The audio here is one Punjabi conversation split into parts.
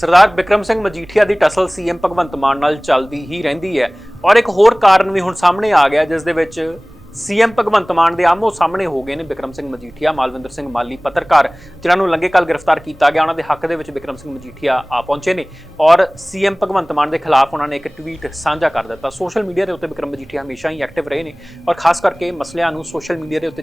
ਸਰਦਾਰ ਬਿਕਰਮ ਸਿੰਘ ਮਜੀਠੀਆ ਦੀ ਟਸਲ ਸੀਐਮ ਭਗਵੰਤ ਮਾਨ ਨਾਲ ਚੱਲਦੀ ਹੀ ਰਹਿੰਦੀ ਹੈ। ਔਰ ਇੱਕ ਹੋਰ ਕਾਰਨ ਵੀ ਹੁਣ ਸਾਹਮਣੇ ਆ ਗਿਆ, ਜਿਸ ਦੇ ਵਿੱਚ ਸੀਐਮ ਭਗਵੰਤ ਮਾਨ ਦੇ ਆਮੋ ਸਾਹਮਣੇ ਹੋ ਗਏ ਨੇ ਬਿਕਰਮ ਸਿੰਘ ਮਜੀਠੀਆ, ਮਾਲਵਿੰਦਰ ਸਿੰਘ ਮਾਲੀ ਪੱਤਰਕਾਰ, ਜਿਨ੍ਹਾਂ ਨੂੰ ਲੰਗੇ ਕੱਲ ਗ੍ਰਿਫਤਾਰ ਕੀਤਾ ਗਿਆ। ਉਹਨਾਂ ਦੇ ਹੱਕ ਦੇ ਵਿੱਚ ਬਿਕਰਮ ਸਿੰਘ ਮਜੀਠੀਆ ਆ ਪਹੁੰਚੇ ਨੇ ਔਰ ਸੀਐਮ ਭਗਵੰਤ ਮਾਨ ਦੇ ਖਿਲਾਫ ਉਹਨਾਂ ਨੇ ਇੱਕ ਟਵੀਟ ਸਾਂਝਾ ਕਰ ਦਿੱਤਾ। ਸੋਸ਼ਲ ਮੀਡੀਆ ਦੇ ਉੱਤੇ ਬਿਕਰਮ ਮਜੀਠੀਆ ਹਮੇਸ਼ਾ ਹੀ ਐਕਟਿਵ ਰਹੇ ਨੇ ਔਰ ਖਾਸ ਕਰਕੇ ਮਸਲਿਆਂ ਨੂੰ ਸੋਸ਼ਲ ਮੀਡੀਆ ਦੇ ਉੱਤੇ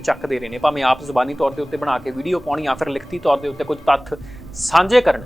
ਚੱਕਦੇ ਰਹੇ ਨੇ। ਭਾਵੇਂ ਆਪ ਜ਼ੁਬਾਨੀ ਤੌਰ ਦੇ ਉੱਤੇ ਬਣਾ ਕੇ ਵੀਡੀਓ ਪਾਉਣੀ ਜਾਂ ਫਿਰ ਲਿਖਤੀ ਤੌਰ ਦੇ ਉੱਤੇ ਕੁਝ ਤੱਥ ਸਾਂਝੇ ਕਰਨ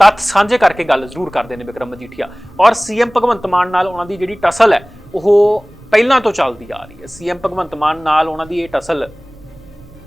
ਤੱਥ ਸਾਂਝੇ ਕਰਕੇ ਗੱਲ ਜ਼ਰੂਰ ਕਰਦੇ ਨੇ ਵਿਕਰਮ ਮਜੀਠੀਆ। ਔਰ ਸੀਐਮ ਭਗਵੰਤ ਮਾਨ ਨਾਲ ਉਹਨਾਂ ਦੀ ਜਿਹੜੀ ਟਸਲ ਹੈ, ਉਹ ਪਹਿਲਾਂ ਤੋਂ ਚੱਲਦੀ ਆ ਰਹੀ ਹੈ। ਸੀਐਮ ਭਗਵੰਤ ਮਾਨ ਨਾਲ ਉਹਨਾਂ ਦੀ ਇਹ ਟਸਲ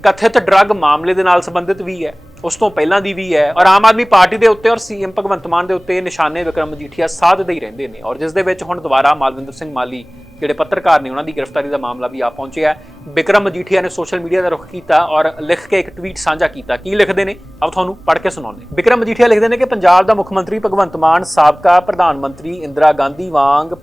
ਕਥਿਤ ਡਰੱਗ ਮਾਮਲੇ ਦੇ ਨਾਲ ਸੰਬੰਧਿਤ ਵੀ ਹੈ, ਉਸ ਤੋਂ ਪਹਿਲਾਂ ਦੀ ਵੀ ਹੈ। ਔਰ ਆਮ ਆਦਮੀ ਪਾਰਟੀ ਦੇ ਉੱਤੇ ਔਰ ਸੀਐਮ ਭਗਵੰਤ ਮਾਨ ਦੇ ਉੱਤੇ ਨਿਸ਼ਾਨੇ ਵਿਕਰਮ ਮਜੀਠੀਆ ਸਾਧਦੇ ਹੀ ਰਹਿੰਦੇ ਨੇ। ਔਰ ਜਿਸ ਦੇ ਵਿੱਚ ਹੁਣ ਦੁਬਾਰਾ ਮਾਲਵਿੰਦਰ ਸਿੰਘ ਮਾਲੀ, ਜਿਹੜੇ ਪੱਤਰਕਾਰ ਨੇ, ਉਹਨਾਂ ਦੀ ਗ੍ਰਿਫਤਾਰੀ ਦਾ ਮਾਮਲਾ ਵੀ ਆ ਪਹੁੰਚਿਆ ਹੈ। ਬਿਕਰਮ ਮਜੀਠੀਆ ਨੇ ਸੋਸ਼ਲ ਮੀਡੀਆ ਦਾ ਰੁਖ ਕੀਤਾ ਔਰ ਲਿਖ ਕੇ ਇੱਕ ਟਵੀਟ ਸਾਂਝਾ ਕੀਤਾ। ਕੀ ਲਿਖਦੇ ਨੇ? ਆਪ ਤੁਹਾਨੂੰ ਪੜ੍ਹ ਕੇ ਸੁਣਾਉਂਦੇ ਬਿਕਰਮ ਮਜੀਠੀਆ ਲਿਖਦੇ ਨੇ ਕਿ ਪੰਜਾਬ ਦਾ ਮੁੱਖ ਮੰਤਰੀ ਭਗਵੰਤ ਮਾਨ, ਸਾਬਕਾ ਪ੍ਰਧਾਨ ਮੰਤਰੀ ਇੰਦਰਾ ਗਾਂਧੀ ਵਾਂਗ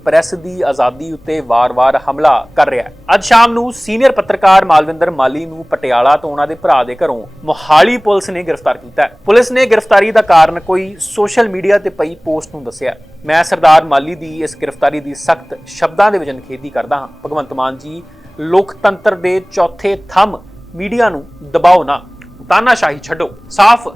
ਪ੍ਰੈਸ ਦੀ ਆਜ਼ਾਦੀ ਉੱਤੇ ਵਾਰ-ਵਾਰ ਹਮਲਾ ਕਰ ਰਿਹਾ ਹੈ। ਅੱਜ ਸ਼ਾਮ ਨੂੰ ਸੀਨੀਅਰ ਪੱਤਰਕਾਰ ਮਾਲਵਿੰਦਰ ਮਾਲੀ ਨੂੰ ਪਟਿਆਲਾ ਤੋਂ ਉਹਨਾਂ ਦੇ ਭਰਾ ਦੇ ਘਰੋਂ ਮੋਹਾਲੀ ਪੁਲਿਸ ਨੇ ਗ੍ਰਿਫਤਾਰ ਕੀਤਾ ਹੈ। ਪੁਲਿਸ ਨੇ ਗ੍ਰਿਫਤਾਰੀ ਦਾ ਕਾਰਨ ਕੋਈ ਸੋਸ਼ਲ ਮੀਡੀਆ ਤੇ ਪਈ ਪੋਸਟ ਨੂੰ ਦੱਸਿਆ ਮੈਂ ਸਰਦਾਰ ਮਾਲੀ ਦੀ ਇਸ ਗ੍ਰਿਫਤਾਰੀ ਦੀ ਸਖਤ ਸ਼ਬਦਾਂ ਦੇ ਵਿੱਚ ਨਿਖੇਧੀ ਕਰਦਾ ਹਾਂ। ਭਗਵੰਤ ਮਾਨ ਜੀ ਲੋਕਤੰਤਰ ਦੇ ਚੌਥੇ ਥੰਮ ਮੀਡੀਆ ਨੂੰ ਦਬਾਓ ਨਾ। ਤਾਨਾਸ਼ਾਹੀ ਛੱਡੋ। ਸਾਫ਼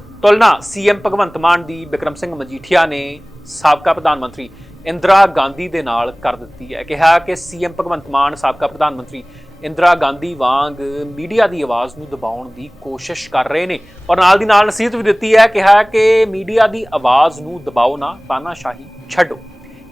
ਤੁਲਨਾ ਸੀਐਮ ਭਗਵੰਤ ਮਾਨ ਦੀ, ਬਿਕਰਮ ਸਿੰਘ ਮਜੀਠੀਆ ਨੇ ਸਾਬਕਾ ਪ੍ਰਧਾਨ ਮੰਤਰੀ ਇੰਦਰਾ ਗਾਂਧੀ ਦੇ ਨਾਲ ਕਰ ਦਿੱਤੀ ਹੈ। ਕਿਹਾ ਕਿ ਸੀਐਮ ਭਗਵੰਤ ਮਾਨ, ਸਾਬਕਾ ਪ੍ਰਧਾਨ ਮੰਤਰੀ ਇੰਦਰਾ ਗਾਂਧੀ ਵਾਂਗ ਮੀਡੀਆ ਦੀ ਆਵਾਜ਼ ਨੂੰ ਦਬਾਉਣ ਦੀ ਕੋਸ਼ਿਸ਼ ਕਰ ਰਹੇ ਨੇ। ਔਰ ਨਾਲ ਦੀ ਨਾਲ ਨਸੀਹਤ ਵੀ ਦਿੱਤੀ ਹੈ, ਕਿਹਾ ਕਿ ਮੀਡੀਆ ਦੀ ਆਵਾਜ਼ ਨੂੰ ਦਬਾਓ ਨਾ, ਤਾਨਾਸ਼ਾਹੀ ਛੱਡੋ।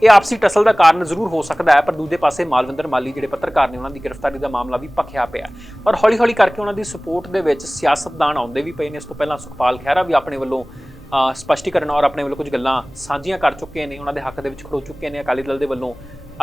ਇਹ ਆਪਸੀ ਟਸਲ ਦਾ ਕਾਰਨ ਜ਼ਰੂਰ ਹੋ ਸਕਦਾ ਹੈ ਪਰ ਦੂਜੇ ਪਾਸੇ ਮਾਲਵਿੰਦਰ ਮਾਲੀ ਜਿਹੜੇ ਪੱਤਰਕਾਰ ਨੇ ਉਹਨਾਂ ਦੀ ਗ੍ਰਿਫਤਾਰੀ ਦਾ ਮਾਮਲਾ ਵੀ ਭਖਿਆ ਪਿਆ ਔਰ ਹੌਲੀ-ਹੌਲੀ ਕਰਕੇ ਉਹਨਾਂ ਦੀ ਸਪੋਰਟ ਦੇ ਵਿੱਚ ਸਿਆਸਤਦਾਨ ਆਉਂਦੇ ਵੀ ਪਏ ਨੇ। ਇਸ ਤੋਂ ਪਹਿਲਾਂ ਸੁਖਪਾਲ ਖਹਿਰਾ ਵੀ ਆਪਣੇ ਵੱਲੋਂ ਅਹ, ਸਪਸ਼ਟੀਕਰਨ ਔਰ ਆਪਣੇ ਵੱਲੋਂ ਕੁਝ ਗੱਲਾਂ ਸਾਂਝੀਆਂ ਕਰ ਚੁੱਕੇ ਨੇ। ਉਹਨਾਂ ਦੇ ਹੱਕ ਦੇ ਵਿੱਚ ਖੜੋ ਚੁੱਕੇ ਨੇ। ਅਕਾਲੀ ਦਲ ਦੇ ਵੱਲੋਂ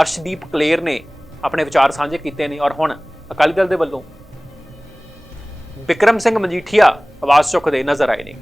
ਅਰਸ਼ਦੀਪ ਕਲੇਰ ਨੇ ਆਪਣੇ ਵਿਚਾਰ ਸਾਂਝੇ ਕੀਤੇ ਨੇ ਔਰ ਹੁਣ ਅਕਾਲੀ ਦਲ ਦੇ ਵੱਲੋਂ ਬਿਕਰਮ ਸਿੰਘ ਮਜੀਠੀਆ ਆਵਾਜ਼ ਚੁੱਕਦੇ ਨਜ਼ਰ ਆਏ ਨੇ।